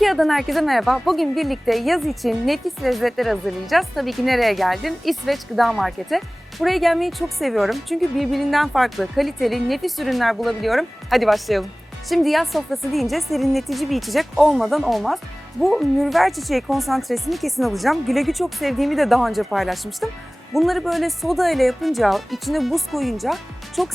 Ikea'dan herkese merhaba. Bugün birlikte yaz için nefis lezzetler hazırlayacağız. Tabii ki nereye geldim? İsveç Gıda Marketi. Buraya gelmeyi çok seviyorum. Çünkü birbirinden farklı, kaliteli, nefis ürünler bulabiliyorum. Hadi başlayalım. Şimdi yaz sofrası deyince serinletici bir içecek olmadan olmaz. Bu mürver çiçeği konsantresini kesin alacağım. Gülagü çok sevdiğimi de daha önce paylaşmıştım. Bunları böyle soda ile yapınca, içine buz koyunca çok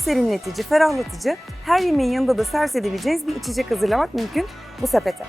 serinletici, ferahlatıcı, her yemeğin yanında da servis edebileceğiniz bir içecek hazırlamak mümkün bu sepete.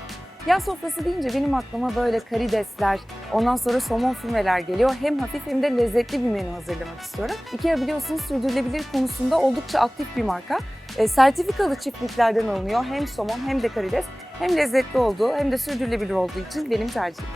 Yaz sofrası deyince benim aklıma böyle karidesler, ondan sonra somon fümeler geliyor. Hem hafif hem de lezzetli bir menü hazırlamak istiyorum. IKEA biliyorsunuz sürdürülebilir konusunda oldukça aktif bir marka. E, sertifikalı çiftliklerden alınıyor hem somon hem de karides. Hem lezzetli olduğu hem de sürdürülebilir olduğu için benim tercihim.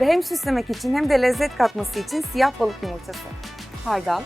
Ve hem süslemek için hem de lezzet katması için siyah balık yumurtası, hardal.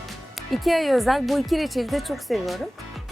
Ikea'ya özel bu iki reçeli de çok seviyorum.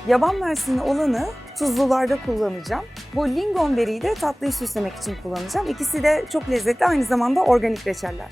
Yaban mersini olanı tuzlularda kullanacağım. Bu lingonberry'i de tatlıyı süslemek için kullanacağım. İkisi de çok lezzetli aynı zamanda organik reçeller.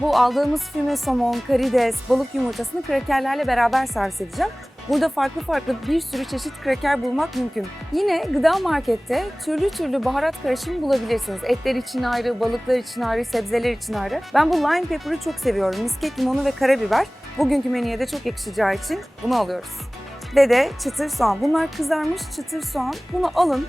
Bu aldığımız füme somon, karides, balık yumurtasını krakerlerle beraber servis edeceğim. Burada farklı farklı bir sürü çeşit kraker bulmak mümkün. Yine gıda markette türlü türlü baharat karışımı bulabilirsiniz. Etler için ayrı, balıklar için ayrı, sebzeler için ayrı. Ben bu lime pepper'ı çok seviyorum. Misket limonu ve karabiber. Bugünkü menüye de çok yakışacağı için bunu alıyoruz. Ve de çıtır soğan. Bunlar kızarmış çıtır soğan. Bunu alın,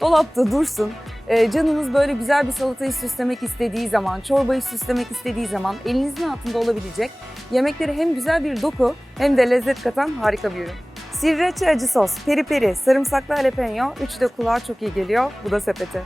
dolapta dursun. Ee, canınız böyle güzel bir salatayı süslemek istediği zaman, çorbayı süslemek istediği zaman elinizin altında olabilecek yemeklere hem güzel bir doku hem de lezzet katan harika bir ürün. Sirreçe acı sos, peri peri, sarımsaklı jalapeno, üçü de kulağa çok iyi geliyor. Bu da sepeti.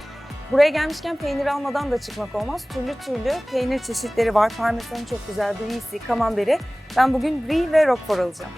Buraya gelmişken peynir almadan da çıkmak olmaz. Türlü türlü peynir çeşitleri var. Parmesan çok güzel, briesi, camemberi. Ben bugün brie ve roquefort alacağım.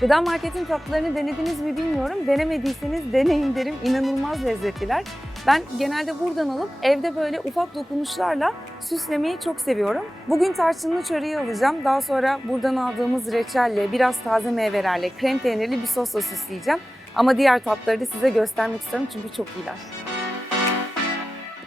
Gıda marketin tatlılarını denediniz mi bilmiyorum. Denemediyseniz deneyin derim. İnanılmaz lezzetliler. Ben genelde buradan alıp evde böyle ufak dokunuşlarla süslemeyi çok seviyorum. Bugün tarçınlı çöreği alacağım. Daha sonra buradan aldığımız reçelle, biraz taze meyvelerle, krem peynirli bir sosla süsleyeceğim. Ama diğer tatları da size göstermek istiyorum çünkü çok iyiler.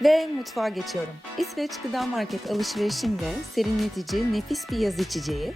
Ve mutfağa geçiyorum. İsveç Gıda Market alışverişimle serinletici, nefis bir yaz içeceği,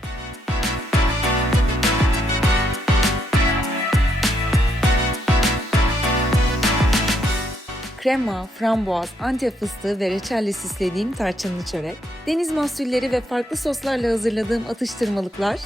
krema, frambuaz, antep fıstığı ve reçelle süslediğim tarçınlı çörek, deniz mahsulleri ve farklı soslarla hazırladığım atıştırmalıklar,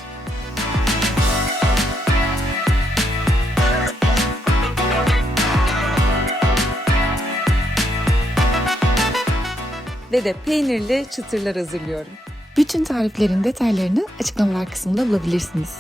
ve de peynirli çıtırlar hazırlıyorum. Bütün tariflerin detaylarını açıklamalar kısmında bulabilirsiniz.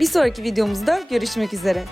Bir sonraki videomuzda görüşmek üzere.